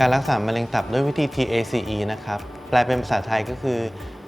การรักษามะเร็งตับด้วยวิธี TACE นะครับแปลเป็นภาษาไทยก็คือ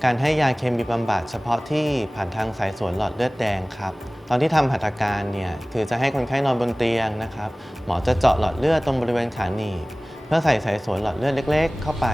การให้ยาเคมีบำบัดเฉพาะที่ผ่านทางสายสวนหลอดเลือดแดงครับตอนที่ทำหัตถการเนี่ยคือจะให้คนไข้นอนบนเตียงนะครับหมอจะเจาะหลอดเลือดตรงบริเวณขาหนีบเพื่อใส่สายสวนหลอดเลือดเล็ก ๆ เข้าไป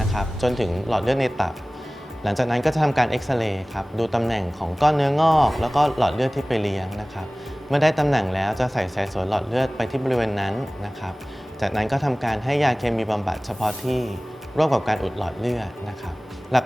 นะครับจนถึงหลอดเลือดในตับ หลังจากนั้นก็จะทำการเอ็กซเรย์ครับดูตำแหน่งของก้อนเนื้องอก แล้วก็หลอดเลือดที่ไปเลี้ยงนะครับ เมื่อได้ตำแหน่งแล้วจะใส่สายสวนหลอดเลือดไปที่บริเวณนั้นนะครับ จากนั้นก็ทำการให้ยาเคมีบำบัดเฉพาะที่ร่วมกับการอุดหลอดเลือดนะครับ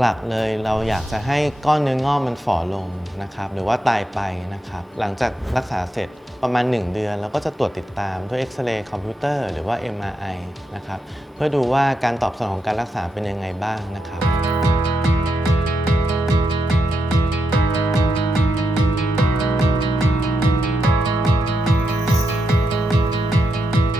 หลักๆเลยเราอยากจะให้ก้อนเนื้องอกมันฝ่อลงนะครับหรือว่าตายไปนะครับ หลังจากรักษาเสร็จประมาณ 1 เดือนเราก็จะตรวจติดตามด้วยเอ็กซเรย์คอมพิวเตอร์หรือว่า MRI นะครับเพื่อดูว่าการตอบสนองของการรักษาเป็นยังไงบ้างนะครับ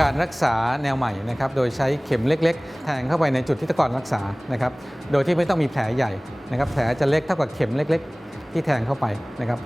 การรักษาแนวใหม่นะครับโดยใช้เข็มเล็ก ๆ แทงเข้าไปในจุดที่ตะกอนรักษานะครับโดยที่ไม่ต้องมีแผลใหญ่นะครับแผลจะเล็กเท่ากับเข็มเล็ก ๆ ที่แทงเข้าไปนะครับ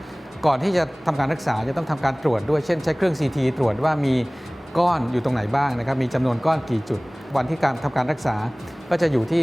ก่อนที่จะทำการรักษาจะต้องทำการตรวจด้วยเช่นใช้เครื่อง CT ตรวจว่ามีก้อนอยู่ตรงไหนบ้างนะครับมีจำนวนก้อนกี่จุดวันที่การทำการรักษาก็จะอยู่ที่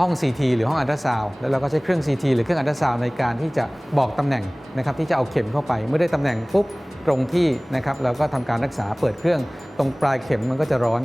ห้อง CT หรือห้องอัลตราซาวด์แล้วเราก็ใช้เครื่อง CT หรือเครื่องอัลตราซาวด์ในการที่จะบอกตำแหน่งนะครับที่จะเอาเข็มเข้าไป เมื่อได้ตำแหน่งปุ๊บตรงที่นะครับเราก็ทำการรักษาเปิดเครื่องตรงปลายเข็มมันก็จะร้อน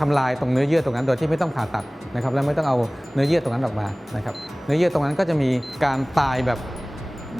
ทำลายตรงเนื้อเยื่อตรงนั้นโดยที่ไม่ต้องผ่าตัดนะครับและไม่ต้องเอาเนื้อเยื่อตรงนั้นออกมานะครับเนื้อเยื่อตรงนั้นก็จะมีการตายแบบ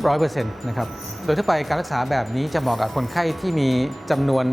ร้อยเปอร์เซ็นต์นะครับโดยทั่วไปการรักษาแบบนี้จะเหมาะกับคนไข้ที่มีจำนวน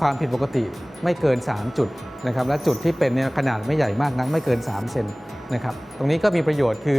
ความผิดปกติไม่เกิน 3 จุดนะครับและจุดที่เป็นเนี่ยขนาดไม่ใหญ่มากนักไม่เกิน 3 เซนนะครับตรงนี้ก็มีประโยชน์คือ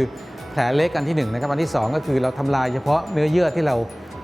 แผลเล็กอันที่1นะครับอันที่ 2 ก็คือเราทำลายเฉพาะเนื้อเยื่อที่เรา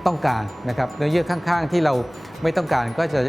ต้องการนะครับเนื้อเยื่อข้างๆ ที่เราไม่ต้องการก็จะ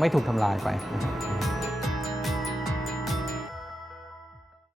ไม่ถูกทำลายไปนะครับ